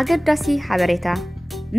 ኣገዳሲ ሓበሬታ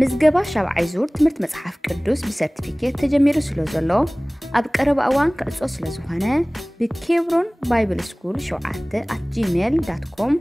ምዝገባ ሻብዓይ ዙር ትምህርቲ መፅሓፍ ቅዱስ ብሰርቲፊኬት ተጀሚሩ ስለ ዘሎ ኣብ ቀረባ እዋን ክዕፆ ስለ ዝኾነ ብኬብሮን ባይብል ስኩል 7 ኣት ጂሜል ዳት ኮም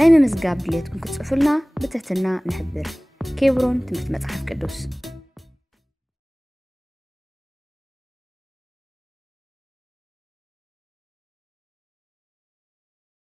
ናይ ምምዝጋብ ድሌትኩም ክትፅሑልና ብትሕትና ንሕብር። ኬብሮን ትምህርቲ መፅሓፍ ቅዱስ።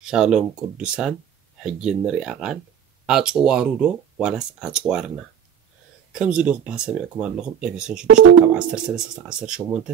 ሻሎም ቅዱሳን ሕጂ ንሪኣ ቃል ኣፅዋሩ ዶ ዋላስ ኣፅዋርና ከምዚ ዶ ክበሃል ሰሚዕኩም ኣለኹም ኤፌሶን 6 ካብ 13 ክሳብ 18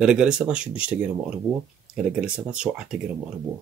ገለገለ ሰባት 6 ገይሮም ኣቕርብዎ ገለገለ ሰባት 7 ገይሮም ኣቕርብዎ።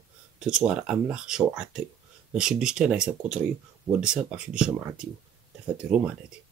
ትፅዋር ኣምላኽ ሸውዓተ እዩ። ንሽዱሽተ ናይ ሰብ ቁፅሪ እዩ። ወዲ ሰብ ኣብ ሽዱሽተ መዓልቲ እዩ ተፈጢሩ ማለት እዩ።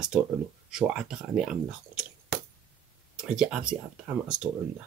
ኣስተውዕሉ። ሸውዓተ ከዓ ናይ ኣምላኽ ቁፅሪ እዩ። ሕጂ ኣብዚ ኣብ ብጣዕሚ ኣስተውዕሉና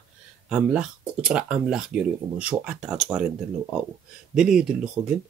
ኣምላኽ ቁፅሪ ኣምላኽ ገይሩ ይቕሙን ሸውዓተ ኣፅዋር እየን ዘለዉ ኣብኡ ደልየ ዘለኹ ግን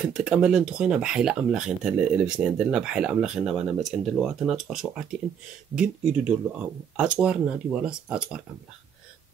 ክንጥቀመለ እንተኮይና ብሓይሊ ኣምላኽ እየን ለቢስና እየን ዘለና ብሓይሊ ኣምላኽ እየን ናባና መፅአን ዘለዋ እተን ኣፅዋር ሸውዓተ እየን ግን ኢዱ ደሎ ኣብኡ ኣፅዋርና ዲ ዋላስ ኣፅዋር ኣምላኽ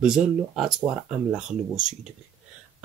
ብዘሎ ኣፅዋር ኣምላኽ ልበሱ እዩ ድብል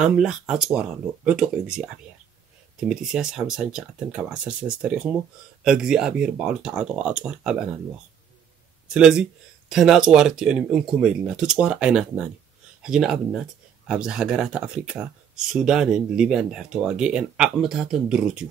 ኣምላኽ ኣፅዋር ኣሎ ዕጡቕ እዩ እግዚኣብሔር ትምህርቲ ኢሳያስ 59 ካብ 13 ሪኢኹሞ እግዚኣብሔር ባዕሉ ተዓጠቑ ኣፅዋር ኣብአን ኣለዋኹም ስለዚ ተናፅዋር እትኦም እንኩመ ኢልና ትፅዋር ዓይናትናን እዩ ሕጂ ንኣብነት ኣብዚ ሃገራት ኣፍሪቃ ሱዳንን ሊብያን ድሕር ተዋጊአን ዓቕምታተን ድሩት እዩ።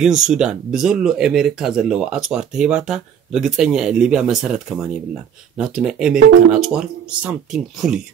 ግን ሱዳን ብዘሎ ኣሜሪካ ዘለዋ ኣፅዋር ተሂባታ ርግፀኛ ሊብያ መሰረት ከማን የብላን? ናቱ ናይ ኣሜሪካን ኣፅዋር ሳምቲንግ ፉል እዩ።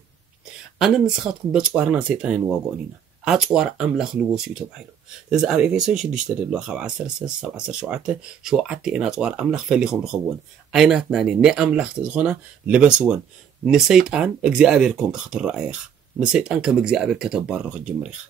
ኣነ ንስኻትኩም በፅዋርና ሰይጣን ንዋግኦን ኢና። ኣፅዋር ኣምላኽ እዩ ተባሂሉ። ስለዚ ኣብ ኤፌሶን 6 ደለዋ ካብ 13 17 ሸውዓተ እየን ኣፅዋር ኣምላኽ ፈሊኹም ረኸብዎን ዓይናትና እኔን ናይ ኣምላኽ ዝኾና ልበስዎን። ንሰይጣን እግዚኣብሔር ኮንካ ክትረኣየ ኢኻ ንሰይጣን ከም እግዚኣብሔር ከተባርሮ ክጅምር ኢኻ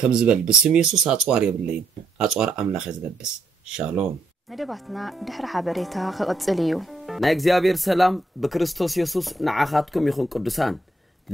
ከም ዝበል ብስም የሱስ ኣፅዋር የብለይን ኣፅዋር ኣምላኽ እየ ዝለብስ ሻሎም መደባትና ድሕሪ ሓበሬታ ክቕፅል እዩ ናይ እግዚኣብሔር ሰላም ብክርስቶስ የሱስ ንዓኻትኩም ይኹን ቅዱሳን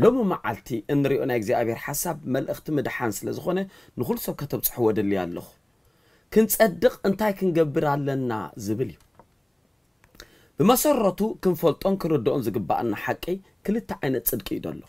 ሎሚ መዓልቲ እንሪኦ ናይ እግዚኣብሔር ሓሳብ መልእኽቲ ምድሓን ስለ ዝኾነ ንኩሉ ሰብ ከተብፅሕዎ ደልዩ ኣለኹ ክንፀድቕ እንታይ ክንገብር ኣለና ዝብል እዩ ብመሰረቱ ክንፈልጦን ክንርድኦን ዝግባአና ሓቂ ክልተ ዓይነት ፅድቂ እዩ ደሎ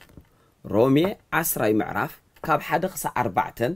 ሮሜ 10 ምዕራፍ ካብ 1 ክሳብ 4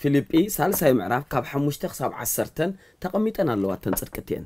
ፊልጲ ሳልሳይ ምዕራፍ ካብ 5 ክሳብ 10 ተቐሚጠን ኣለዋ ተን ፅድቂ እትአን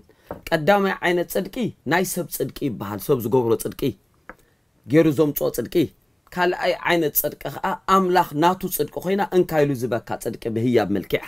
ቀዳማይ ዓይነት ፅድቂ ናይ ሰብ ፅድቂ ይበሃል። ሰብ ዝገብሮ ፅድቂ ገይሩ ዘምፅኦ ፅድቂ ካልኣይ ዓይነት ፅድቂ ከዓ ኣምላኽ ናቱ ፅድቂ ኮይና እንካይሉ ዝበካ ፅድቂ ብህያብ መልክዕ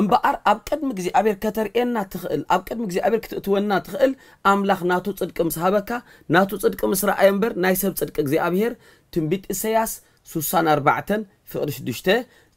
እምበኣር ኣብ ቅድሚ እግዚኣብሔር ከተርእየና ትኽእል ኣብ ቅድሚ እግዚኣብሔር ክትእትወና ትኽእል ኣምላኽ ናቱ ፅድቂ ምስ ሃበካ ናቱ ፅድቂ ምስ ረኣየ እምበር ናይ ሰብ ፅድቂ እግዚኣብሔር ትንቢት ኢሳያስ 64 ፍቅዲ 6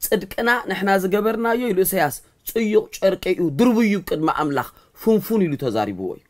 ፅድቅና ንሕና ዝገበርናዮ ኢሉ ኢሳያስ ፅዩቕ ጨርቂ እዩ ድርብዩ ቅድሚ ኣምላኽ ፉንፉን ኢሉ ተዛሪብዎ እዩ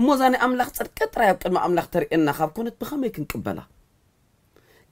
እሞ እዛ ናይ ኣምላኽ ፅድቂ ጥራይ ኣብ ቅድሚ ኣምላኽ ተርእየና ካብ ኮነት ብኸመይ ክንቅበላ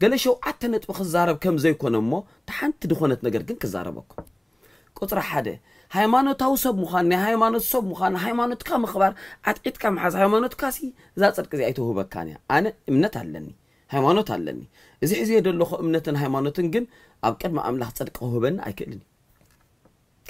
ገለ ሸውዓተ ነጥቢ ክዛረብ ከም ዘይኮነ እሞ ተሓንቲ ድኾነት ነገር ግን ክዛረበኩም ቁፅሪ ሓደ ሃይማኖታዊ ሰብ ምዃን ናይ ሃይማኖት ሰብ ምዃን ሃይማኖትካ ምኽባር ዓጥቂትካ ምሓዝ ሃይማኖትካ ሲ እዛ ፅድቂ እዚኣ ኣይተውህበካን እያ ኣነ እምነት ኣለኒ ሃይማኖት ኣለኒ እዚ ሕዝዮ ደለኹ እምነትን ሃይማኖትን ግን ኣብ ቅድሚ ኣምላኽ ፅድቂ ክህበኒ ኣይክእልን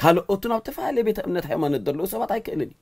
ካልኦቱን ኣብ ተፈላለየ ቤተ እምነት ሃይማኖት ዘለዉ ሰባት ኣይክእልን እዩ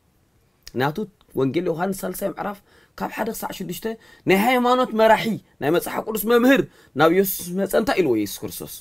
ናቱ ወንጌል ዮሃንስ ሳልሳይ ምዕራፍ ካብ ሓደ ክሳዕ ሽዱሽተ ናይ ሃይማኖት መራሒ ናይ መፅሓፍ ቅዱስ መምህር ናብ የሱስ መፀ እንታይ ኢልዎ የሱስ ክርስቶስ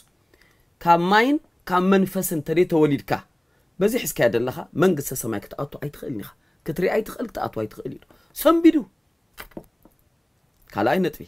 ካብ ማይን ካብ መንፈስን ተደይ ተወሊድካ በዚ ሕዝካያ ዘለኻ መንግስተ ሰማይ ክትኣቱ ኣይትኽእልን ኢኻ ክትሪኣ ኣይትኽእል ክትኣቱ ኣይትኽእል እዩ ሰንቢዱ ካልኣይ ነጥቢ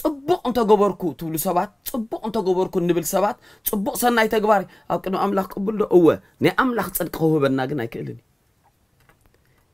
ፅቡቕ እንተገበርኩ ትብሉ ሰባት ፅቡቕ እንተገበርኩ ንብል ሰባት ፅቡቕ ሰናይ ተግባር ኣብ ቅድሚ ኣምላኽ ቅቡል ዶ እወ ናይ ኣምላኽ ፅድቂ ክህበና ግን ኣይክእልን እዩ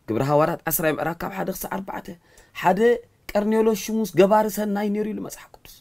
ግብሪ ሃዋርያት 10 ምዕራፍ ካብ ሓደ ክሳብ ኣርባዕተ ሓደ ቀርኔሎስ ሽሙስ ገባሪ ሰናይ ነይሩ ኢሉ መፅሓፍ ቅዱስ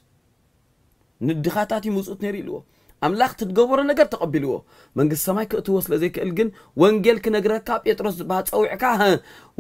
ንድኻታት ይምፁት ነይሩ ኢልዎ ኣምላኽ ትትገበሮ ነገር ተቐቢልዎ መንግስቲ ሰማይ ክእትዎ ስለ ዘይክእል ግን ወንጌል ክነግረካ ጴጥሮስ ዝበሃል ፀዊዕካ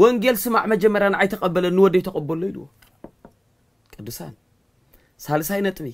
ወንጌል ስማዕ መጀመርያ ንዓይ ተቐበለ ንወደይ ተቐበሎ ኢልዎ ቅዱሳን ሳልሳይ ነጥቢ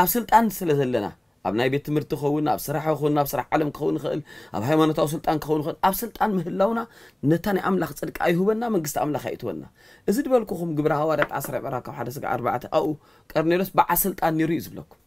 ኣብ ስልጣን ስለ ዘለና ኣብ ናይ ቤት ትምህርቲ ክኸውን ኣብ ስራሕ ክኸውን ኣብ ስራሕ ዓለም ክኸውን ይኽእል ኣብ ሃይማኖታዊ ስልጣን ክኸውን ይኽእል ኣብ ስልጣን ምህላውና ነታ ናይ ኣምላኽ ፅድቂ ኣይህበና መንግስቲ ኣምላኽ ኣይእትወና እዚ ድበልኩኹም ግብሪ ሃዋርያት 10 ምዕራፍ ካብ ሓደ ስጋ 4 ኣብኡ ቀርኔሎስ በዓል ስልጣን ነይሩ እዩ ዝብለኩም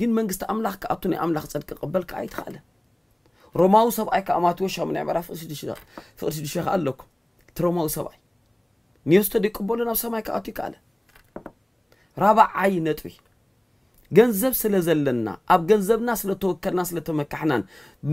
ግን መንግስቲ ኣምላኽ ከኣቱ ናይ ኣምላኽ ፅድቂ ቅበልካ ኣይትኽእለ ሮማዊ ሰብኣይ ከዓ ማቴዎስ ሻሙናይ ምዕራፍ ፍቅዲ ሽዱሽተ ከዓ ኣለኩም እቲ ሮማዊ ሰብኣይ ኒዮስቶ ደይቅበሎ ናብ ሰማይ ከኣቱ ይከኣለ ራብዓይ ነጥቢ ገንዘብ ስለ ዘለና ኣብ ገንዘብና ስለ ተወከልና ስለ ተመካሕናን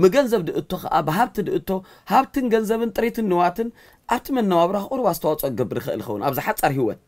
ብገንዘብ ድእቶ ከዓ ብሃብቲ ድእቶ ሃብትን ገንዘብን ጥሪትን ንዋትን ኣብቲ መነባብሮ ቁሩብ ኣስተዋፅኦ ክገብር ይኽእል ይኸውን ኣብ ዝሓፀር ሂወት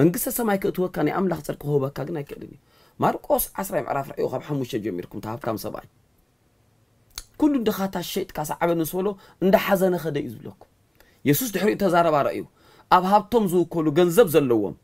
መንግስተ ሰማይ ክእትወካ ናይ ኣምላኽ ፅድቂ ክህበካ ግን ኣይክእልን እዩ ማርቆስ 10 ምዕራፍ ራእዩ ካብ ሓሙሽተ ጀሚርኩም ተሃብታም ሰብኣይ ኩሉ ድኻታ ሸይጥካ ሰዓበ ንስበሎ እንዳሓዘነ ኸደ እዩ ዝብለኩም የሱስ ድሕሪኡ ተዛረባ ራእዩ ኣብ ሃብቶም ዝውከሉ ገንዘብ ዘለዎም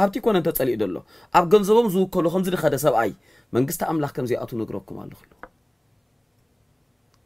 ሃብቲ ኮነ ተፀሊኡ ደሎ ኣብ ገንዘቦም ዝውከሉ ከምዚ ድኸደ ሰብኣይ መንግስቲ ኣምላኽ ከምዚኣቱ ነግረኩም ኣለኹ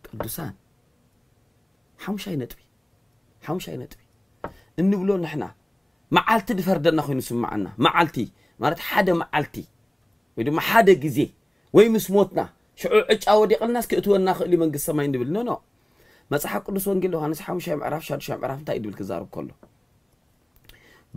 ቅዱሳን ሓሙሻይ ነጥቢ ሓሙሻይ ነጥቢ እንብሎ ንሕና መዓልቲ ድፈርደና ኮይኑ ስማዓና መዓልቲ ማለት ሓደ መዓልቲ ወይ ድማ ሓደ ግዜ ወይ ምስ ሞትና ሽዑ ዕጫ ወዲቕልናስ ክእትወና ክእል መንግስቲ ሰማይ እንድብል ኖ ኖ መፅሓፍ ቅዱስ ወንጌል ዮሃንስ ሓሙሻይ ምዕራፍ ሻዱሻይ ምዕራፍ እንታይ ድብል ክዛርብ ከሎ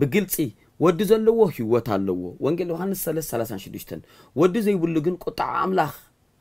ብግልፂ ወዲ ዘለዎ ህይወት ኣለዎ ወንጌል ዮሃንስ 336 ወዲ ዘይብሉ ግን ቁጣዕ ኣምላኽ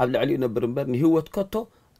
ኣብ ልዕሊኡ ነብር እምበር ንህይወት ከቶ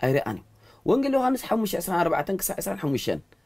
ኣይረኣን እዩ ወንጌል ዮሃንስ 524 ክሳብ 25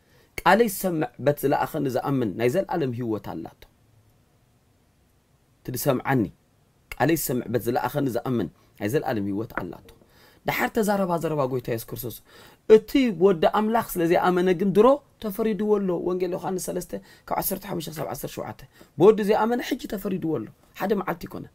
ቃለይ ዝሰምዕ በት ዝለኣኸኒ ዝኣምን ናይ ዘለኣለም ህይወት ኣላቶ ትድሰምዓኒ ቃለይ ዝሰምዕ በት ዝለኣኸኒ ዝኣምን ናይ ዘለኣለም ህይወት ኣላቶ ድሓር ተዛረባ ዘረባ ጎይታ የሱስ ክርስቶስ እቲ ወዲ ኣምላኽ ስለዘይኣመነ ግን ድሮ ተፈሪድዎ ኣሎ ወንጌል ዮሃንስ 3 ካብ 15 ክሳብ 17 ብወዲ ዘይኣመነ ሕጂ ተፈሪድዎ ኣሎ ሓደ መዓልቲ ይኮነን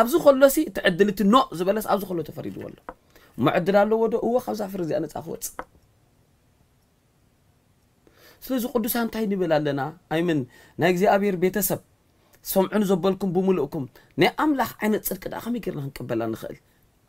ኣብዚ ከሎሲ እቲ ዕድል እቲ ኖ ዝበለስ ኣብዚ ከሎ ተፈሪድዎ ኣሎ እሞ ዕድል ኣለዎ ዶ እዎ ካብዛ ፍሪ እዚኣ ነፃ ክወፅእ ስለዚ ቅዱሳን እንታይ ንብል ኣለና ኣይምን ናይ እግዚኣብሔር ቤተሰብ ሰምዑን ዘበልኩም ብምልእኩም ናይ ኣምላኽ ዓይነት ፅድቂ ዳ ከመይ ጌርና ክንቅበላ ንኽእል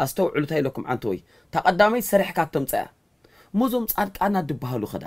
ኣስተውዕሉ እንታይ ኢለኩም ዓንቲ ወይ እታ ቀዳመይት ሰሪሕካ ተምፀያ ሞዞም ፃድቃና ድበሃሉ ኸዳ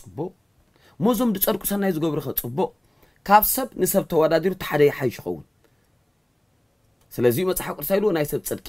ፅቡቅ ሞዞም ድፀድቁ ሰናይ ዝገብሩ ኸ ፅቡቅ ካብ ሰብ ንሰብ ተወዳዲሩ እቲ ሓደ ይሓይሽ ይኸውን ስለዚ መፅሓፍ ቅዱስ ኢልዎ ናይ ሰብ ፅድቂ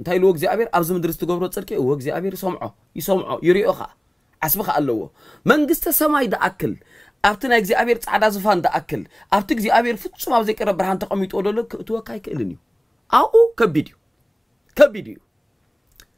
እንታይ ኢልዎ እግዚኣብሔር ኣብዚ ምድሪ ዝትገብሮ ፅድቂ እዎ እግዚኣብሔር ይሰምዖ ይሰምዖ ይርኦ ከዓ ዓስቢ ከዓ ኣለዎ መንግስተ ሰማይ ደኣክል ኣብቲ ናይ እግዚኣብሔር ፃዕዳ ዝፋን ደኣክል ኣብቲ እግዚኣብሔር ፍፁም ኣብ ዘይቀረ ብርሃን ተቐሚጥዎ ደሎ ክእትወካ ኣይክእልን እዩ ኣብኡ ከቢድ እዩ ከቢድ እዩ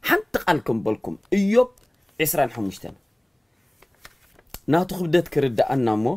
ሓንቲ ቃል ከምበልኩም እዮብ 25 ናቱ ክብደት ክርዳኣና እሞ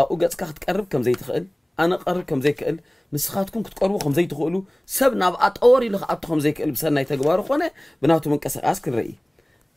ኣብኡ ገፅካ ክትቀርብ ከም ዘይትኽእል ኣነ ቀርብ ከም ዘይክእል ንስኻትኩም ክትቀርቡ ከም ዘይትኽእሉ ሰብ ናብኣ ጠወር ኢሉ ክኣቱ ከም ዘይክእል ብሰናይ ተግባሩ ኮነ ብናቱ ምንቅስቃስ ክንርኢ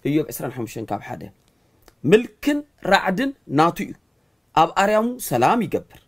እዮብ 25 ካብ ሓደ ምልክን ራዕድን ናቱ እዩ أب أريامو سلام جبر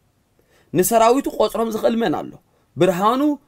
نسراويتو قصرهم زخل من الله برهانو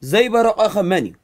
زي برقة خمانيو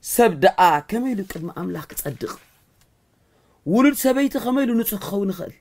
سبدأ آه كميلو كلمة أملاك تصدق ولد سبيت خميلو نتسخ خون خل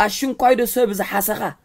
أشون قايدو سب زي حسخة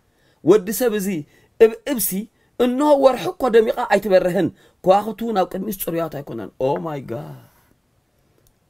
ود سب زي إب إبسي إنه ورحق دميقة أيتبرهن ناو وكلمة سريات يكونن أو ماي جاد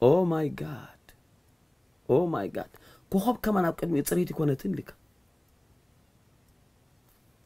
أو ماي جاد أو ماي جاد كوخب كمان أبكر ميتصريتي كونتن لك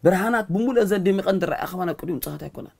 ብርሃናት ብምሉአን ዘን ደሚቐን ዝረኣያ ከማ ናብ ቅድሚኡ ፅኻት ኣይኮነን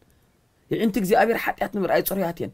ይዕንቲ እግዚኣብሔር ሓጢኣት ንምርኣይ ፅሩያት እየን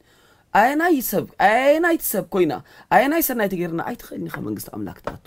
ኣየናይ ሰብ ኣየናይቲ ሰብ ኮይና ኣየናይ ሰናይቲ ጌርና ኣይትኽእልኒ ኸ መንግስቲ ኣምላክ ትኣቱ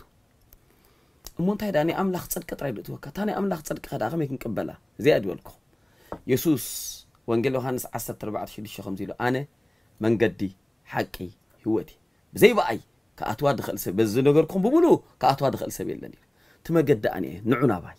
እሞ እንታይ ዳ ናይ ኣምላኽ ፅድቂ ጥራይ ድእትወካ እታ ናይ ኣምላኽ ፅድቂ ከዳ ከመይ ክንቅበላ እዚኣ ድበልኩ የሱስ ወንጌል ዮሃንስ 14 ከምዚ ኢሉ ኣነ መንገዲ ሓቂ ህይወት እዩ ብዘይበኣይ ከኣትዋ ድኽእል ሰብ በዚ ነገርኩም ብምሉእ ከኣትዋ ድኽእል ሰብ የለን እዩ እቲ መገዲ ኣነ እየ ንዑ ናባይ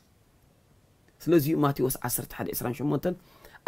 ስለዚ ማቴዎስ 11 28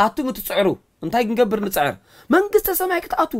ኣቱም እትፅዕሩ እንታይ ክንገብር ንፅዕር መንግስተ ሰማይ ክትኣቱ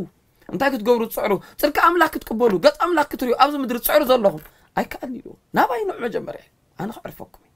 እንታይ ክትገብሩ ትፅዕሩ ፅድቂ ኣምላክ ክትቅበሉ ገፅ ኣምላክ ክትርዩ ኣብዚ ምድሪ ትፅዕሩ ዘለኹም ኣይከኣልኒ ኢልዎ ናባይ ንዑ መጀመርያ ኣነ ክዕርፈኩም እዩ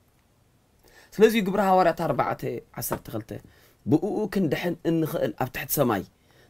ስለዚ ግብሪ ሃዋርያት 4 12 ብእኡ ክንድሕን እንኽእል ኣብ ትሕቲ ሰማይ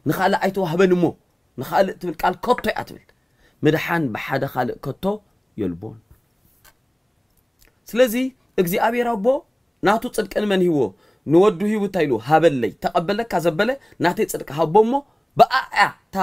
ንኻልእ ኣይተዋህበን እሞ ንኻልእ ትብል ቃል ከቶ እያ ትብል ምድሓን ብሓደ ካልእ ከቶ የልቦን ስለዚ እግዚኣብሔር ኣቦ ናቱ ፅድቂ ንመን ሂቦ ንወዱ ሂቡ እንታይ ኢሉ ሃበለይ ተቐበለካ ዘበለ ናተይ ፅድቂ ሃቦ እሞ ብኣያ እታ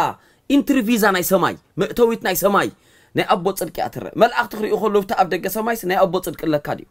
ኢንትርቪዛ ናይ ሰማይ ምእተዊት ናይ ሰማይ ናይ ኣቦ ፅድቂ እያ ትርአ መላእኽቲ ክሪኡ ከለዉ እቲ ኣብ ደገ ሰማይስ ናይ ኣቦ ፅድቂ ኣለካ ድዩ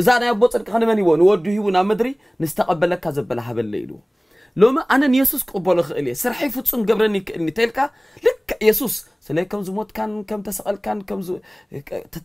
እዛ ናይ ኣቦ ፅድቂ ከንመን ሂቦ ንወዱ ሂቡ ናብ ምድሪ ንዝተቐበለካ ዘበለ ሃበለ ኢልዎ ሎሚ ኣነ ንየሱስ ክቕበሎ ክእል እየ ስርሐይ ፍፁም ገብረኒ ይክእልኒ ተይልካ ልክ የሱስ ስለይ ከም ዝሞትካን ከም ተሰቐልካን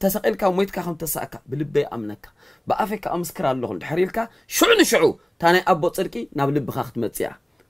ተሰቒልካ ሞይትካ ከም ተሳእካ ብልበይ ኣምነካ ብኣፈይካ ኣምስክር ኣለኹ ድሕር ኢልካ ሽዑ ንሽዑ እታ ናይ ኣቦ ፅድቂ ናብ ልብኻ ክትመፅያ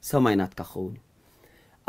ሰማይ ናትካ ክኸውን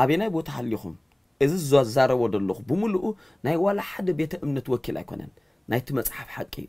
ኣበናይ ቦታ ሃሊኹም እዚ ዝዛረቦ ዘለኹ ብምልኡ ናይ ዋላ ሓደ ቤተ እምነት ወኪል ኣይኮነን ናይቲ መፅሓፍ ሓቂ እዩ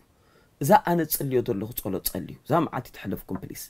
እዛ ኣነ ፅልዮ ዘለኹ ፀሎት ፀልዩ እዛ መዓልቲ ተሕለፍኩም ፕሊስ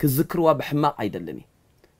ክዝክርዋ ብሕማቕ ኣይደለን እየ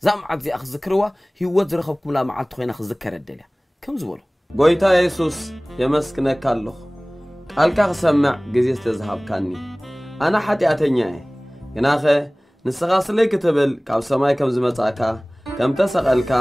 እዛ መዓልቲ እዚኣ ክዝክርዋ ህይወት ዝረኸብኩምላ መዓልቲ ኮይና ክዝከር ኣደልያ ከም ዝበሉ ጎይታ የሱስ የመስክነካ ኣለኹ ቃልካ ክሰምዕ ግዜ ስለ ዝሃብካኒ ኣነ ሓጢኣተኛ እየ ግናኸ ንስኻ ስለይ ክትብል ካብ ሰማይ ከም ዝመጻእካ ከም ተሰቐልካ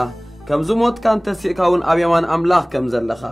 ከም ዝሞትካ እንተሲእካ እውን ኣብ የማን ኣምላኽ ከም ዘለኻ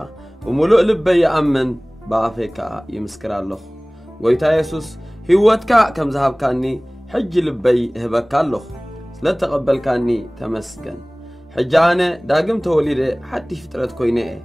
ብምሉእ ልበይ ይኣምን ብኣፈይ ከዓ ይምስክር ኣለኹ ጎይታ የሱስ ህይወትካ ከም ዝሃብካኒ ሕጂ ልበይ እህበካ ኣለኹ ስለ ተቐበልካኒ ተመስገን ሕጂ ኣነ ዳግም ተወሊደ ሓድሽ ፍጥረት ኮይነ። እየ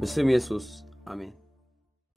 ብስም የሱስ ኣሜን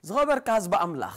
ዝኸበርካ ህዝቢ ኣምላኽ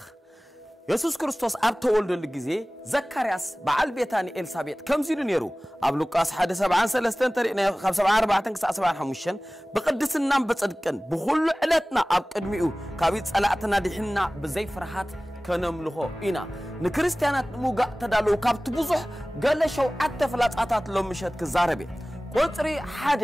የሱስ ክርስቶስ ኣብ ተወልደሉ ግዜ ዘካርያስ በዓል ቤታኒ ኤልሳቤጥ ከምዚ ኢሉ ነይሩ ኣብ ሉቃስ 173 ተሪእና ካብ 74 ክሳብ 75 ብቅድስናን ብፅድቅን ብኩሉ ዕለትና ኣብ ቅድሚኡ ካብ ፀላእትና ድሕና ብዘይ ፍርሃት ከነምልኾ ኢና። ንክርስትያናት ንምውጋእ ተዳለዉ ካብቲ ብዙሕ ገለ ሸውዓተ ፍላፃታት ሎም ምሸት ክዛረብ እየ ቁፅሪ ሓደ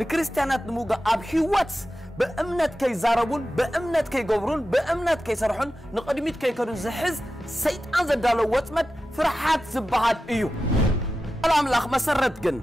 ንክርስትያናት ንምውጋእ ኣብ ሂወት ብእምነት ከይዛረቡን ብእምነት ከይገብሩን ብእምነት ከይሰርሑን ንቅድሚት ከይከዱን ዝሕዝ ሰይጣን ዘዳለዎ ወፅመድ ፍርሓት ዝበሃል እዩ ቃል ኣምላኽ መሰረት ግን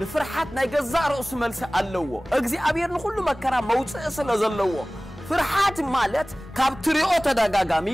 ንፍርሓት ናይ ገዛእ ርእሱ መልሲ ኣለዎ እግዚኣብሔር ንኩሉ መከራ መውፅእ ስለ ዘለዎ ፍርሓት ማለት ካብ ትሪኦ ተደጋጋሚ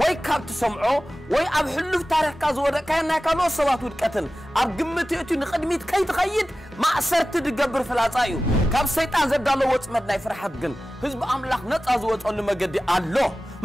ወይ ካብ ትሰምዖ ወይ ኣብ ሕሉፍ ታሪክካ ዝወደቅካዮ ናይ ካልኦት ሰባት ውድቀትን ኣብ ግምት እትዩ ንቅድሚት ከይትኸይድ ማእሰርቲ ዝገብር ፍላፃ እዩ ካብ ሰይጣን ዘዳሎ ወፅመድ ናይ ፍርሓት ግን ህዝቢ ኣምላኽ ነፃ ዝወፀሉ መገዲ ኣሎ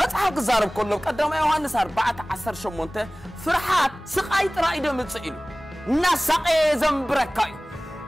መፅሓፍ ክዛረብ ከሎ ቀዳማ ዮሃንስ 4 18 ፍርሓት ስቃይ ጥራይ ደምፅእ ኢሉ እናሳቀየ ዘንብረካ እዩ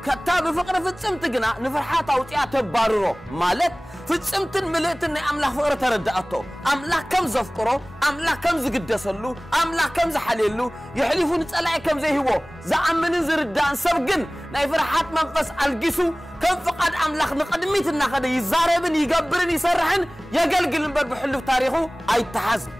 ከታ ብፍቅሪ ፍፅምቲ ግና ንፍርሓት ኣውፅያ ተባርሮ ማለት ፍፅምትን ምልእትን ናይ ኣምላኽ ፍቅሪ ተረዳእቶ ኣምላኽ ከም ዘፍቅሮ ኣምላኽ ከም ዝግደሰሉ ኣምላኽ ከም ዝሓልየሉ የሕሊፉ ንፀላኢ ከም ዘይህቦ ዝኣምንን ዝርዳእን ሰብ ግን ናይ ፍርሓት መንፈስ ኣልጊሱ ከም ፍቓድ ኣምላኽ ንቕድሚት እናኸደ ይዛረብን ይገብርን ይሰርሕን የገልግል እምበር ብሕሉፍ ታሪኹ ኣይተሓዝን።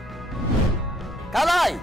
ካልኣይ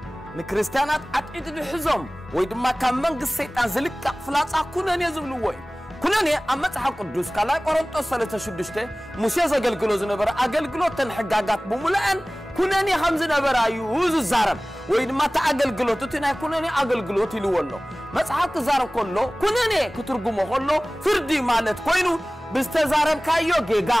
ንክርስትያናት ዓጢጡ ድሕዞም ወይ ድማ ካብ መንግስቲ ሰይጣን ዝልቃቕ ፍላፃ ኩነኔ ዝብልዎ እዩ كنني أمت حق قدوس كلا قرنطس سنة شدشته موسى زقل قلو زنبرا أقل قلو تنحقاقات بملأن كنني خمس نبرا يوز الزارب وين ما تأقل قلو تتنا كنني أقل قلو تلولو مصحف زارب كله كنني كترجمه كله فردي مالت كوينو بستزارب كايو جيجا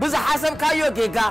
بز حسب كايو جيجا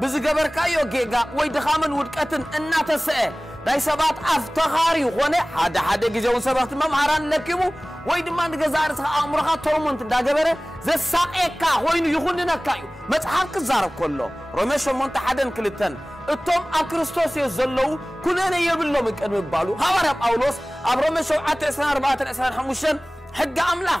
بز جبر كايو جيجا ويدخامن ودقتن الناتسئ ናይ ሰባት ኣፍ ተኻሪ ኮነ ሓደ ሓደ ግዜ እውን ሰባት መምሃራን ለኪቡ ወይ ድማ ንገዛ ርእስኻ ኣእምሮኻ ቶርሞንት እንዳገበረ ዘሳቀየካ ኮይኑ ይኹንነካ እዩ መፅሓፍ ክዛረብ ከሎ ሮሜ 8 ሓደን ክልተን እቶም ኣብ ክርስቶስ የሱ ዘለዉ ኩነነ የብሎም ቅድሚ ይባሉ ሃዋርያ ጳውሎስ ኣብ ሮሜ 7 24 25 ሕጊ ኣምላኽ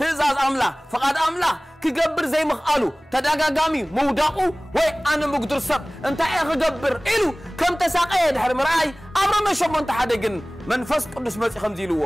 ትእዛዝ ኣምላኽ ፍቓድ ኣምላኽ ክገብር ዘይምኽኣሉ ተደጋጋሚ ምውዳቑ ወይ ኣነ ምጉድር ሰብ እንታይ እየ ክገብር ኢሉ ከም ተሳቀየ ድሕሪ ምርኣይ ኣብ ሮሜ 8 ሓደ ግን መንፈስ ቅዱስ መፂ ከምዚ ኢልዎ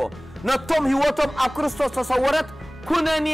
ነቶም ህይወቶም ኣብ ክርስቶስ ተሰወረት ኩነኔ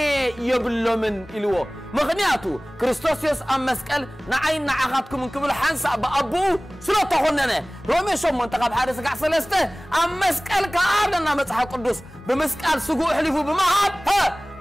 የብሎምን ኢልዎ ምክንያቱ ክርስቶስ የሱስ ኣብ መስቀል ንዓይን ንዓኻትኩምን ክብል ሓንሳእ ብኣቦኡ ስለ ተኾነነ ሮሜ 8 ካብ ሓደ ስጋዕ ሰለስተ ኣብ መስቀል ከዓ ኣለና መፅሓፍ ቅዱስ ብምስቃል ስጉኡ ሕሊፉ ብምሃብ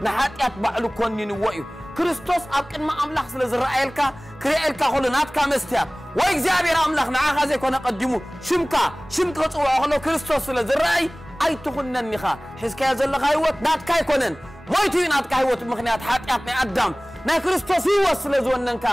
ንሓጢኣት ባዕሉ ኮኒንዎ እዩ ክርስቶስ ኣብ ቅድሚ ኣምላኽ ስለ ዝረኣየልካ ክርአየልካ ከሎ ናትካ መስትያት ወይ እግዚኣብሔር ኣምላኽ ንዓኻ ዘይኮነ ቀዲሙ ሽምካ ሽም ክፅውዖ ከሎ ክርስቶስ ስለ ዝረአይ ኣይትኹነን ኢኻ ሒዝካዮ ዘለካ ህይወት ናትካ ኣይኮነን ሞይቱ እዩ ናትካ ህይወት ምክንያት ሓጢኣት ናይ ኣዳም ናይ ክርስቶስ ህይወት ስለ ዝወነንካ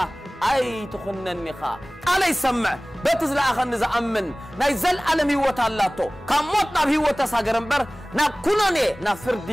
ኣይትኹነን ኢኻ ቃለ ይሰምዕ በቲ ዝለኣኸኒ ዝኣምን ናይ ዘለኣለም ህይወት ኣላቶ ካብ ሞት ናብ ህይወት ተሳገር እምበር ናብ ኩነኔ ናብ ፍርዲ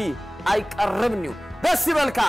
ኣይቀርብን እዩ ደስ ይበልካ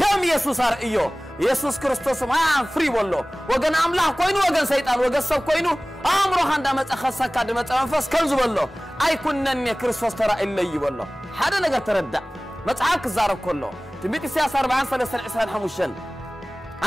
ደም ኢየሱስ ኣርእዮ ኢየሱስ ክርስቶስ ማያን ፍሪ በሎ። ወገን ኣምላኽ ኮይኑ ወገን ሰይጣን ወገን ሰብ ኮይኑ ኣእምሮኻ እንዳመፀ ከሰካ ድመፀ መንፈስ ከም ዝበሎ ኣይኩነኒ ክርስቶስ ተራእዩለይ ይበሎ ሓደ ነገር ተረዳእ መፅሓፍ ክዛረብ ከሎ። ትንቢት ኢሳያስ 4325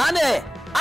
ኣነ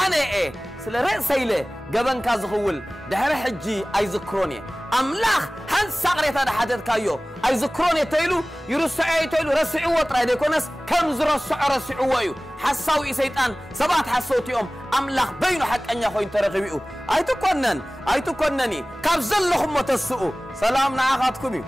ኣነ እየ سلا رأس إله جبن كازخول دهر حجي أيزكروني أملاخ هن سقريت هذا حدث كايو أيزكروني تيلو يرسعي تيلو رسعوا ترى ديكونس كم زرسع رسعوا يو حسوا إسيتان سبعة حسوت يوم أملاخ بينو حق أن يخوين ترغبيو أي تكونن أي تكونني كابزل لهم متسقو سلام نعاقاتكم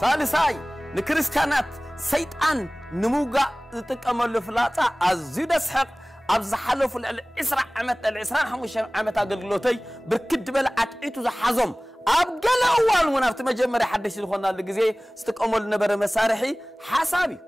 ثالثاي نكريستيانات سيتان نموغا تتكمل فلاتا. أزيد سحق ኣብ ዝሓለፉ ልዕሊ 20 ዓመት ልዕሊ 25 ዓመት ኣገልግሎተይ ብርክት ዝበለ ዓጥዒቱ ዝሓዞም ኣብ ገለ እዋን እውን ኣብቲ መጀመርያ ሓደሽቲ ዝኾናሉ ግዜ ዝጥቀመሉ ነበረ መሳርሒ ሓሳብ እዩ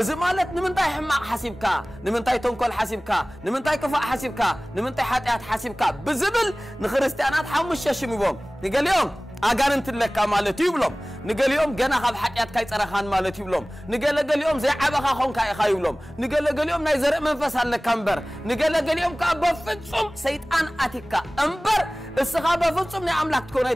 እዚ ማለት ንምንታይ ሕማቕ ሓሲብካ ንምንታይ ተንኮል ሓሲብካ ንምንታይ ክፋእ ሓሲብካ ንምንታይ ሓጢኣት ሓሲብካ ብዝብል ንክርስቲያናት ሓሙሽተ ሽም ይቦም ንገሊኦም أجرنت تلك مالتي بلوم نقول يوم جنا خب حتيات كاي ترخان مالتي بلوم نقول نقول يوم زي عبا خون كاي خاي بلوم نقول قال يوم نيزر من فصل كمبر نقول نقول يوم كاب فتصم سيد أن أتيكا أمبر. السخابة فتسم نعملك تكون هاي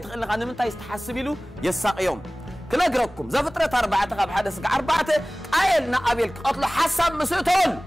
تخلي خان. من تايس تحسبيلو يساق يوم كلا جركم زفترة أربعة خب حدث أربعة. قايل نقابل أطلع حسب مسؤول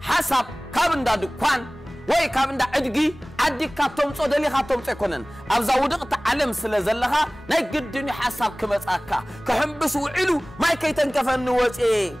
حسب كابن دادو كان ወይ ካብ እንዳ ዕድጊ ዓዲግካ ተምፆ ደሊኻ ተምፆ ኣይኮነን ኣብዛ ውድቕቲ ዓለም ስለ ዘለኻ ናይ ግድን ሓሳብ ክመፃካ ክሕምብስ ውዒሉ ማይ ከይተንከፈኒ ወፂ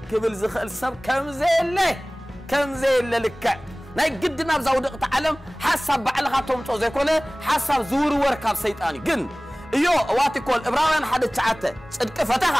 ክብል ዝኽእል ሰብ ከምዘየለ ከምዘየለ ልክዕ ናይ ግድን ኣብዛ ውድቕቲ ዓለም ሓሳብ ባዕልኻ ተምፆ ዘይኮነ ሓሳብ ዝውርወር ካብ ሰይጣን እዩ ግን እዮ እዋቲኮል ዕብራውያን ሓደ ትሽዓተ ጽድቂ ፈተኻ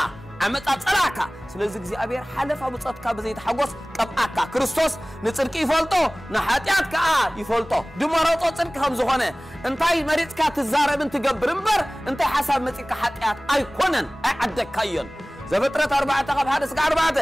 ዓመፃ ፀላእካ ስለዚ እግዚኣብሔር ሓለፋ ብፀትካ ብዘይተሓጎስ ቀብኣካ ክርስቶስ ንፅድቂ ይፈልጦ ንሓጢኣት ከዓ ይፈልጦ ድመረፆ ፅድቂ ከም ዝኾነ እንታይ መሪፅካ ትዛረብን ትገብር እምበር እንታይ ሓሳብ መፂካ ሓጢኣት ኣይኮነን ኣይዓደግካዮን ዘፍጥረት ኣርባዕተ ካብ ሓደ ስጋ ኣርባዕተ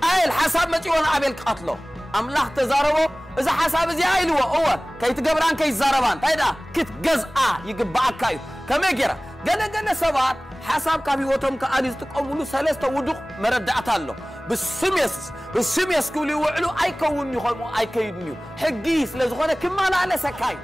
ቃየል ሓሳብ መፂዎ ንኣቤል ክቐትሎ ኣምላኽ ተዛረቦ እዚ ሓሳብ እዚኣ ኢልዎ እወ ከይትገብራን ከይዛረባን እንታይ ዳ ክትገዝኣ ይግባኣካ እዩ ከመይ ጌራ ገለገለ ሰባት حساب كابي وتم كأنيز تقبلوا ثلاثة ودق مردعت الله. بالسم يس بالسم يس كولي وعلو أي كون يخلو أي كيدنيو حجيس لزغنا كما لا على سكاي.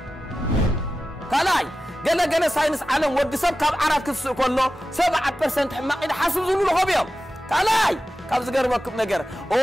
كلاي. قال قال ساينس عالم ودي سب كاب عرف كسر كله. سبعة برسنت حماقين حسب زلوا لهم يوم كلاي. ካብ ዝገርመኩም ነገር ኦ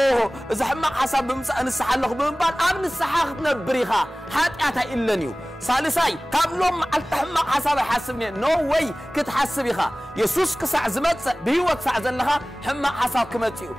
እዚ ሕማቕ ሓሳብ ብምምፃእ ንስሓ ኣለኹ ብምባል ኣብ ንስሓ ክትነብር ኢኻ ሓጢኣት ኣይእለን እዩ ሳልሳይ ካብ ሎም መዓልቲ ሕማቕ ሓሳብ ኣይሓስብ እኒአ ኖ ወይ ክትሓስብ ኢኻ የሱስ ክሳዕ ዝመፅእ ብሂወት ክሳዕ ዘለኻ ሕማቕ ሓሳብ ክመፅ እዩ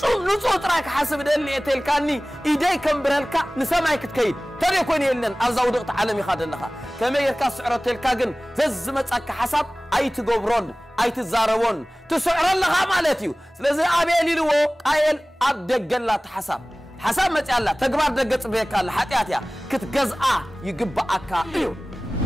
ፍጹም ንጹህ ጥራይ ክሓስብ ደሊ እየ ተልካኒ ኢደይ ከምብረልካ ንሰማይ ክትከይድ ተደይ ኮይኑ የለን ኣብዛ ውድቕቲ ዓለም ኢኻ ዘለኻ ከመይ ጌርካ ስዕሮ ተልካ ግን ዘዝመፀካ ሓሳብ ኣይትገብሮን ኣይትዛረቦን ትስዕሮ ኣለኻ ማለት እዩ ስለዚ ኣቤል ኢልዎ ቃየል ኣብ ደገላ ሓሳብ ሓሳብ መፅያላ ተግባር ደገ ፅበየካ ኣላ ሓጢኣት እያ ክትገዝኣ ይግባኣካ እዩ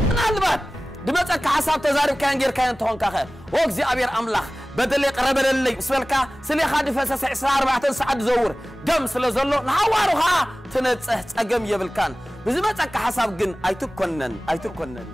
ምናልባት ድመፀካ ሓሳብ ተዛሪብካዮን ጌርካዮ እንተኾንካ ኸ ኦ እግዚኣብሔር ኣምላኽ በደለይ ቀረበለለይ ምስ በልካ ስለኻ ድፈሰሰ 24 ሰዓት ዝዘውር ደም ስለ ዘሎ ንሃዋሩ ከዓ ትነፅህ ፀገም የብልካን ብዝመፀካ ሓሳብ ግን ኣይትኮነን ኣይትኮነን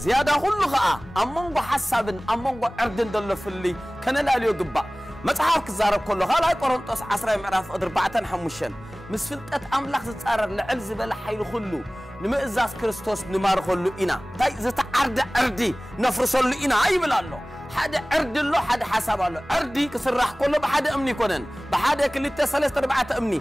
زيادة كله خاء. أمّن حسابن أمّن عرض دل في اللي كان لا ليه جبّا متحاف كزارب كله. خلا كورنثوس عشرة معرف أربعة حمشن مسفلتة أملاخ تتقرر نعل زبالة حيل خلو. نمئزاز كريستوس نمار خلو إنا. تاي زت عرض عرضي نفرسلو إنا. أي ملالو حد أرد له حد حسب له أردي كسرح كله بحد أمني كونن. بحد كل التسلس أربعة أمني.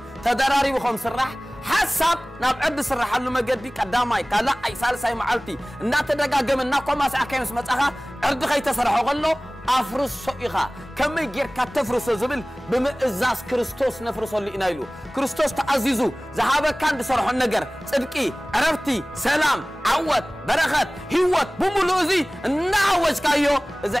تدراري بخمس سرح. حسب. نعم، ناب أبس الرحل ما جدي كداماي كلا أي سال ساي معلتي. نات دقا جم ناكو ما سأكين اسمه أخا عرض خي تسرح وقلو أفرس سوئها كم يجير كتفرس زبل بمئزاز كريستوس نفرس اللي إنايلو. كريستوس تعزيزو. زهابة كان بسرح النجر صدقي عرفتي سلام عوت برخت هيوت بمولوزي ناوج كايو. إذا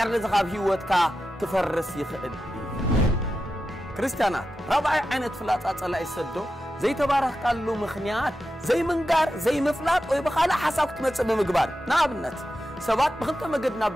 عرض خاب هيوت كا كفرس يخدي كريستيانات رابع عينت فلات أطلع يسدو ዘይተባረኽካሉ ምኽንያት ዘይምንጋር ዘይምፍላጥ ወይ ብካልእ ሓሳብ ክትመፅእ ብምግባር ንኣብነት ሰባት ብክልተ መገዲ ናብ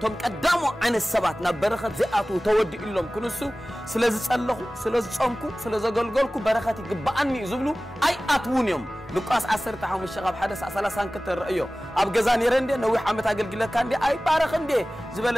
تم قدامو عن السبات نبرخت زئاتو تودي إلهم كنسو سلازي تسألخو سلازي تسأمكو سلازي قلقلكو برخاتي قبأني زبلو أي أتون لقاس عصر تحوم الشغاب حدث أسلاسان كتر رأيو أب قزاني رندي نوي حامتا قلقلك كان دي أي بارخن دي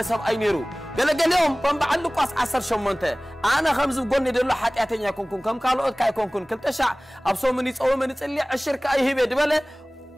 سب أي نيرو قلقل يوم بمبعل لقاس عصر شمونته أنا خمس قلني دلو حتى أتن يكون كم كالو أتكا يكون كم تشع أبسو منيس أو منيس اللي عشر كأي هبه دبالة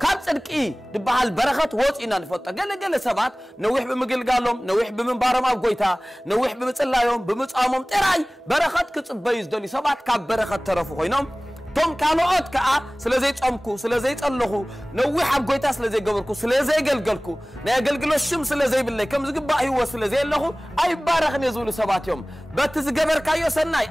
ካብ ፅድቂ ድበሃል በረኸት ወፂና ንፈልጦ ገለገለ ሰባት ነዊሕ ብምግልጋሎም ነዊሕ ብምንባሮም ኣብ ጎይታ ነዊሕ ብምፅላዮም ብምፃሞም ጥራይ በረኸት ክፅበዩ ዝደልዩ ሰባት ካብ በረኸት ተረፉ ኮይኖም እቶም ካልኦት ከዓ ስለ ዘይፀምኩ ስለ ዘይፀለኹ ነዊሕ ኣብ ጎይታ ስለ ዘይገበርኩ ስለ ዘይገልገልኩ ናይ ኣገልግሎት ሽም ስለ ዘይብለይ ከም ዝግባእ ህይወት ስለ ዘየለኹ ኣይባረኽን እየ ዝብሉ ሰባት እዮም በቲ ዝገበርካዮ ሰናይ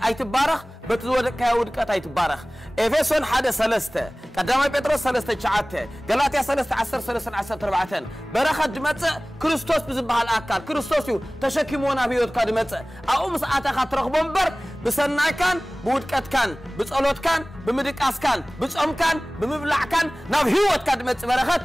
ኣይትባረኽ بتزودك ودك تايتبارخ إفسون حدا سلستة قدام بطرس سلستة شعاتة قلاتيا سلستة عشر سلستة عشر تربعتن برخة دمتة كريستوس بزبها الأكل كريستوس يو تشكي مونا بيوت كدمتة أقوم ساعتها خطرخ بمبر بسناي كان بودكت كان بصلوت كان بمدقاس كان بصوم كان بمبلع كان ناب هيوت كدمتة برخة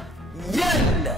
يل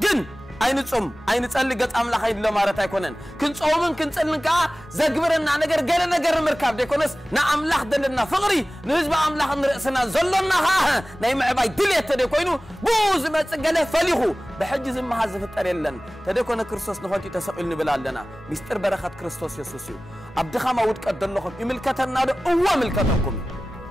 جن ኣይንጹም ኣይንጸሊ ገጽ ኣምላኽ ይድሎ ማለት ኣይኮነን ክንጾምን ክንጽልን ከዓ ዘግብረና ነገር ገለ ነገር ምርካብ ደይኮነስ ንኣምላኽ ዘለና ፍቕሪ ንህዝቢ ኣምላኽ ንርእስና ዘሎና ከዓ ናይ ምዕባይ ድልየት ተደ ኮይኑ ብኡ ዝመጽእ ገለ ፈሊኹ ብሕጂ ዝመሃዝ ዝፍጠር የለን ተደይኮነ ክርስቶስ ንኸንቲኡ ተሰቂሉ ንብል ኣለና ምስጢር በረኸት ክርስቶስ የሱስ እዩ ኣብ ድኻማ ውድቀት ዘለኹም ይምልከተና ዶ እወ ምልከተኩም እዩ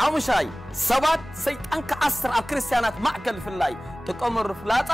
ሓሙሻይ ሰባት ሰይጣን ክዓስር ኣብ ክርስትያናት ማእከል ፍላይ ጥቀመሩ ፍላፃ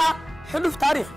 حلف تاريخ.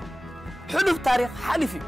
حلف تاريخ حلفي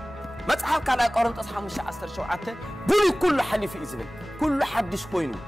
ما تحالك على قرن تصحى مش عسر شوعته. بلي كل حلفي إزبل. كل حدش كوينو.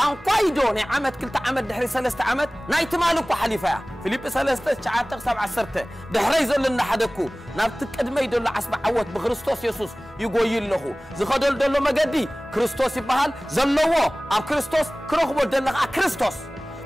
أن قايدوني عمد كل تعمد دحري سلسة عمد. نايت مالك حليفة. فيليب سلسة شعاتك سبع سرته دحري لنا حدكو نابتك أدمي دول عصب عوت بخريستوس يسوس. يقوي له زخدل ما جدي كريستوس يبهال زلوه. أب كريستوس كرخبو دلغ كريستوس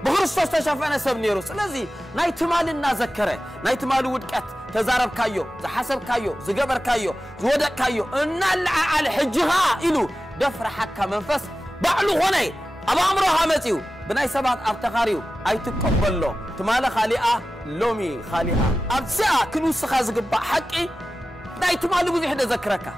بخرسوس تشافنا سب نيروس سلازي نايت مال النازكره نايت مال ودكت تزارب كايو زحسب كايو زغبر كايو زودق كايو ان الله على حجها ألو دفر حكا منفس بعلو غني ابا عمرو حمتيو بناي سبات ابتخاريو اي تقبلو تمال خالئه لومي خالئه ابسا كنوس خازغبا حقي ناي تمال بزح ذكرك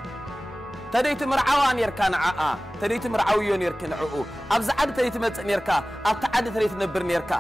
ተደይቲ ምርዓዋ ነርካ ንዓኣ ተደይቲ ምርዓውዮ ነርክ ንዕኡ ኣብዚ ዓዲ ተደይቲ መፅእ ነርካ ኣብቲ ዓዲ ተደይቲ ነብር ነርካ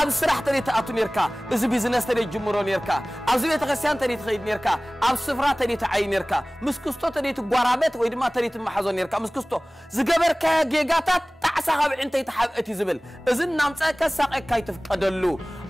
ኣብ ስራሕ ተደይቲ ኣቱ ነርካ እዚ ቢዝነስ ተደይቲ ጅምሮ ነርካ ኣብዚ ቤተ ክርስቲያን ተደይቲ ኸይድ ነርካ ኣብ ስፍራ ተደይቲ ዓይ ነርካ ምስ ክስቶ ተደይቲ ጓራበት ወይ ድማ ተደይቲ መሓዞ ነርካ ምስ ክስቶ ዝገበርካዮ ጌጋታት ጣዕሳ ካብ ዕንተይ ተሓብአት እዩ ዝብል እዚ እናምፀአ ከሳቐካ ይትፍቀደሉ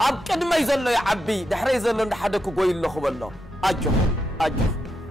ኣብ ቅድመይ ዘሎ ይዓቢ ድሕረይ ዘሎ እንዳሓደ ክጎይ ኣለኹ በሎ ኣጆ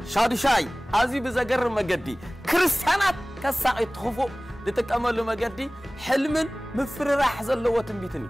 شادشاي أزي بزجر مجدي كريستيانات كساعي تخفو لتكملوا مجدي حلم مفرر أحزن لو تنبيتني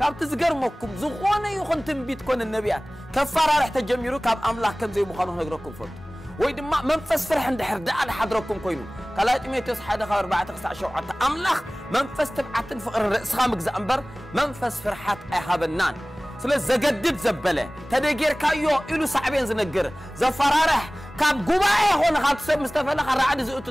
كاب تزجر مكم زخونة يخون تنبيت كون النبيات كفارة رح تجميرو كاب أملاك كم زي مخانو نجركم فرد ويد ما منفس فرح عند حردا على حضركم كوينو كلات ميتوس حدا خبر بعد تقطع شوعة أملاخ منفس تبعتن فقر الرئيس خامك زأمبر منفس فرحات أهاب النان سلا زجدب زبله تدقير كايو إلو صعبين زنقر زفرارح كاب قبائي هون خاب سب مستفلا خرعد زئت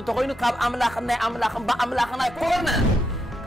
تقولين كاب أملاخنا أملاخنا بأملاخنا كورنا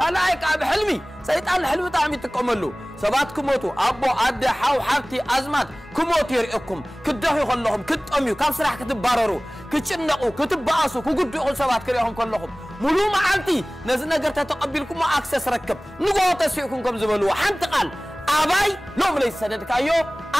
أنا هيك أب حلمي سيطان حلمي طعمي تكملو سبات كموتو أبو أدي حاو حبتي أزمات كموتو يرئكم كدهو يخلهم كتأميو كاب سلاح كتباررو كتشنقو كتبأسو كقدو سبات كريهم كلهم ملو معالتي نزل نقر تتقبلكم أكسس ركب نقوة تسفيقكم كم زبلوا حمت قال ኣባይ ሎም ለይሰደድካዮ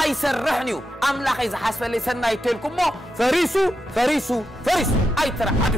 ኣይሰርሕን እዩ ኣምላኸይ ዝሓስበለይ ሰናይ ተልኩም ሞ ፈሪሱ ፈሪሱ ፈሪሱ ኣይትረዓዱ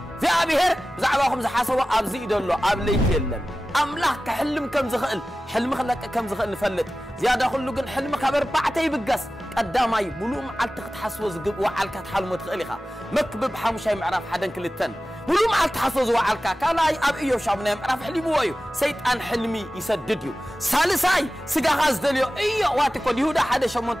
እግዚኣብሔር ብዛዕባኹም ዝሓሰቦ ኣብዚ እዩ ደሎ ኣብ ለይቲ የለን ኣምላኽ ክሕልም ከም ዝኽእል ሕልሚ ክለቅቕ ከም ዝኽእል ንፈልጥ ዝያዳ ኩሉ ግን ሕልሚ ካብ ኣርባዕተ ይብገስ ቀዳማይ ሙሉእ መዓልቲ ክትሓስቦ ዝወዓልካ ትሓልሞ ትኽእል ኢኻ መክብብ ሓሙሻይ ምዕራፍ ሓደን ክልተን ولو ما تحفظوا عالكا أي أب إيو شامنام رف حلمو أيو سيد أن حلمي يسدديو سالساي. سجا غاز دليو. إيو. واتكو اليهودا حدا شمون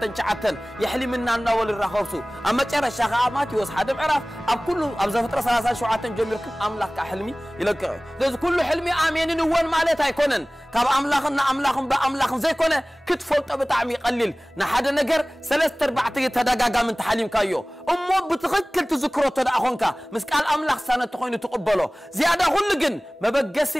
تنشعتن يحلم إن أنا ولا الرخوسو أما ترى شغامات يوس حدا عرف أب كله أب زفترة سلاسة شعاتن جمركم أملاك حلمي يلوك دوز كل حلمي آمين وان مالتا يكونن. كاب أملاخنا با بأملاخن زي كونه. فولتا بتعمي قليل. نا نحدا نجر سلست أربعة تدقا من تحليم كايو. أمو بتغكل تذكرو تدا اخونكا مسكال املاك سنة ኮይኑ ትቕበሎ ዝያዳ ኩሉ ግን መበገሲ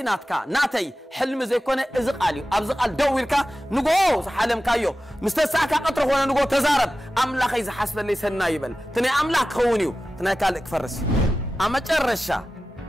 ናትካ ናተይ ሕልሚ ዘይኮነ እዚ ቃል እዩ ኣብዚ ቃል ደው ኢልካ ንግሆ ዝሓለምካዮ ምስ ተሳእካ ቀትሪ ኮነ ንግሆ ተዛረብ ኣምላኸይ ዝሓስበለይ ሰና ይበል እቲ ናይ ኣምላኽ ክኸውን እዩ እቲ ናይ ካልእ ክፈርስ እዩ ኣብ መጨረሻ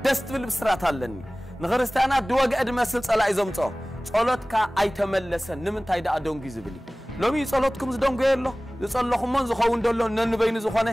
ደስ ትብል ብስራት ኣለኒ ንክርስቲያናት ድወግአ ድመስል ፀላ እዩ ዘምፅኦ ጸሎትካ ኣይተመለሰን ንምንታይ ደኣ ደንጉ ዝብል እዩ ሎሚ ጸሎትኩም ዝደንጉዮ ኣሎ ዝጸለኹሞን ዝኸውን ደሎ ነንበይኑ ዝኾነ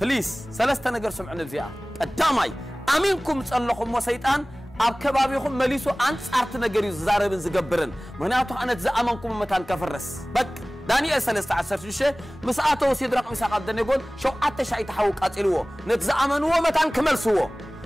ፕሊስ ሰለስተ ነገር ስምዑን እዚኣ ቀዳማይ ኣሚንኩም ጸለኹሞ ሰይጣን ኣብ ከባቢኹም መሊሱ ኣንጻርቲ ነገር እዩ ዝዛረብን ዝገብርን ምክንያቱ ኣነት ዝኣመንኩም መታን ከፍርስ በቅ ዳንኤል 316 ምስ ኣተው ሲድራቅ ሚሳቅ ኣብደኔጎን ሸውዓተ ሻይ ተሓው ቃፂልዎ ነቲ ዝኣመንዎ መታን ክመልስዎ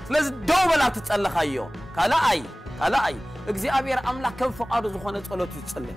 ስለዚ ደው በላ ትጸለኻዮ ካልኣይ ካልኣይ እግዚኣብሔር ኣምላኽ ከም ፍቓዱ ዝኾነ ጸሎት እዩ ዝጽልይ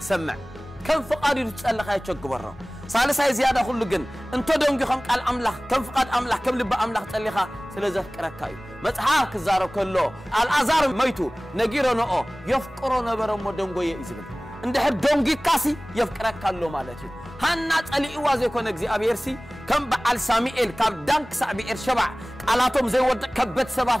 ሰምዕ ከም ፍቓዱ እዩ ዝጸለኻዮ ቸግበሮ ሳልሳይ ዝያዳ ኩሉ ግን እንተ ደንጊ ከም ቃል ኣምላኽ ከም ፍቓድ ኣምላኽ ከም ልቢ ኣምላኽ ጸሊኻ ስለ ዘፍቅረካ እዩ መፅሓፍ ክዛረብ ከሎ ኣልኣዛር መይቱ ነጊሮ ነኦ የፍቅሮ ነበረ እሞ ደንጎየ እዩ ዝብል እንድሕር ደንጊካሲ የፍቅረካ ኣሎ ማለት እዩ ሃና ጸሊእዋ ዘይኮነ እግዚኣብሔርሲ ከም በዓል ሳሙኤል ካብ ዳን ክሳዕ ብኤር ሸባዕ ቃላቶም ዘይወድቕ ከበድ ሰባት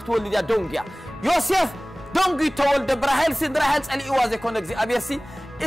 ክትወልድ እያ ደንጊያ ዮሴፍ ደንጊ ተወልደ ብራሄል ሲ ንራሄል ጸሊእዋ ዘይኮነ እግዚኣብሔርሲ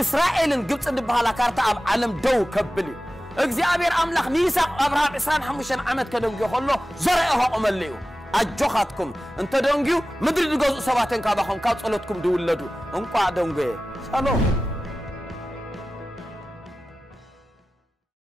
እስራኤልን ግብፂ እንድበሃላ ካርታ ኣብ ዓለም ደው ከብል እዩ እግዚኣብሔር ኣምላኽ ንይስቅ ኣብርሃም 25 ዓመት ከደንግዮ ከሎ ዘርአ ኸቆመሉ እዩ ኣጆኻትኩም እንተ ደንግዩ ምድሪ ድገዝኡ ሰባት እዮም ካባኹም ካብ ጸሎትኩም ድውለዱ እንቋዕ ደንጎየ ሻሎም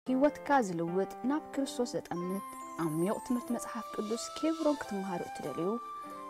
ህይወትካ ዝልውጥ ናብ ክርስቶስ ዘጠምት ዓሚቕ ትምህርቲ መጽሓፍ ቅዱስ ኬብሮን ክትመሃሩ እትደልዩ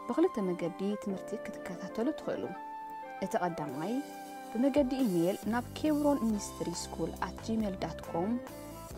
ብክልተ መገዲ ትምህርቲ ክትከታተሉ ትኽእሉ እቲ ቀዳማይ ብመገዲ ኢሜይል ናብ ኬብሮን ሚኒስትሪ ስኩል ኣት ጂሜል ዳት ኮም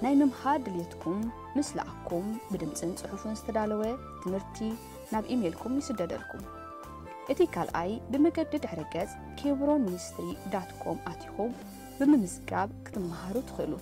ናይ ምምሃር ድልየትኩም ምስ ለኣኩም ብድምፅን ጽሑፍን ዝተዳለወ ትምህርቲ ናብ ኢሜይልኩም ይስደደልኩም እቲ ካልኣይ ብመገዲ ድሕረ ገጽ ኬብሮን ሚኒስትሪ ዳት ኮም ኣትኹም ብምምዝጋብ ክትመሃሩ ትኽእሉ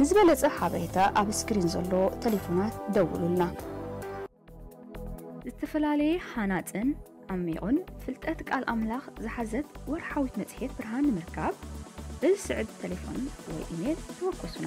ንዝበለጸ ሓበሬታ ኣብ ስክሪን ዘሎ ቴሌፎናት ደውሉልና ዝተፈላለየ ሓናፅን ዓሚቑን ፍልጠት ቃል ኣምላኽ ዝሓዘት ወርሓዊት መጽሔት ብርሃን ንምርካብ ብዝስዕብ ቴሌፎን ወይ ኢሜል ተወከሱና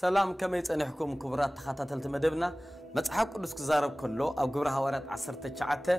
ሰላም ከመይ ፀኒሕኩም ክቡራት ተኸታተልቲ መደብና መፅሓፍ ቅዱስ ክዛረብ ከሎ ኣብ ግብሪ ሃዋርያት 19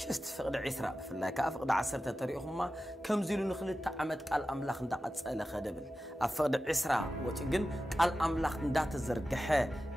ችስት ፍቕዲ ዒስራ ብፍላይ ከዓ ፍቕዲ 10 ተሪኢኹምማ ከምዚ ኢሉ ንክልተ ዓመት ቃል ኣምላኽ እንዳቐፀለ ኸደብል ኣብ ፍቕዲ ዒስራ ወፂ ግን ቃል ኣምላኽ እንዳተዘርግሐ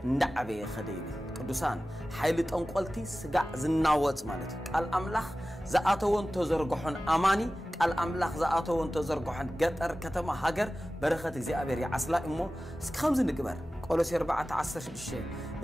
እንዳዓበየ ኸደ ይብል ቅዱሳን ሓይሊ ጠንቆልቲ ስጋዕ ዝናወፅ ማለት እዩ ቃል ኣምላኽ ዝኣተወን ተዘርግሖን ኣማኒ ቃል ኣምላኽ ዝኣተወን ተዘርግሖን ገጠር ከተማ ሃገር በረኸት እግዚኣብሔር ይዓስላ እሞ እስኪ ከምዚ ንግበር ቆሎሴ 416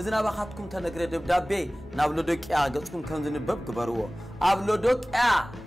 እዚ ናባኻትኩም ተነግረ ደብዳቤ ናብ ሎዶቅያ ገጽኩም ከም ዝንበብ ግበርዎ ኣብ ሎዶቅያ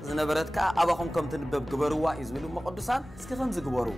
ዝነበረት ከዓ ኣባኹም ከም ትንበብ ግበርዋ እዩ ዝብል እሞ ቅዱሳን እስኪ ከምዚ ግበሩ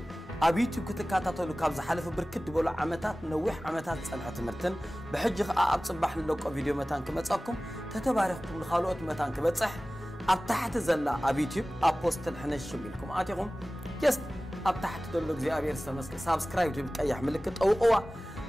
ኣብ ዩቲብ ክትከታተሉ ካብ ዝሓለፈ ብርክት ዝበሉ ዓመታት ነዊሕ ዓመታት ዝፀንሐ ትምህርትን ብሕጂ ከዓ ኣብ ፅባሕ ንለቆ ቪድዮ መታን ክመፀኩም ተተባሪኽኩም ንካልኦት መታን ክበፅሕ ኣብ ታሕቲ ዘላ ኣብ ዩቲብ ኣብ ፖስተል ሕነሽም ኢልኩም ኣትኹም ጀስት ኣብ ታሕቲ ዘሎ እግዚኣብሔር ዝተመስገ ሳብስክራይብ ትብል ቀያሕ ምልክት ጠውቕዋ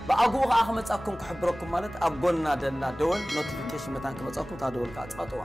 ብኣግኡ ከዓ ክመፃኩም ክሕብረኩም ማለት ኣብ ጎና ደላ ደወል ኖቲፊኬሽን መታን ክመፀኩም እታ ደወል ከዓ ፀጥዋ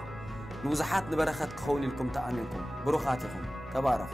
ንብዙሓት ንበረኸት ክኸውን ኢልኩም ተኣሚንኩም ብሩኻት ኢኹም ተባረኹ